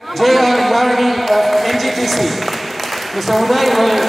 J.R. Varney, of NGTC. Mr. Uday will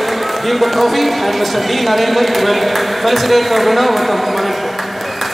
give the trophy and Mr. D. Narendra will felicitate the winner with the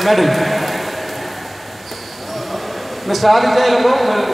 medal. Mr. Aditya Lambo will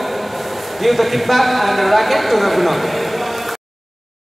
give the kickback and the racket to the winner.